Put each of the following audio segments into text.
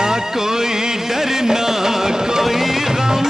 ना कोई डर ना कोई गम।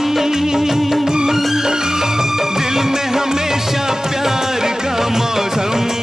दिल में हमेशा प्यार का मौसम।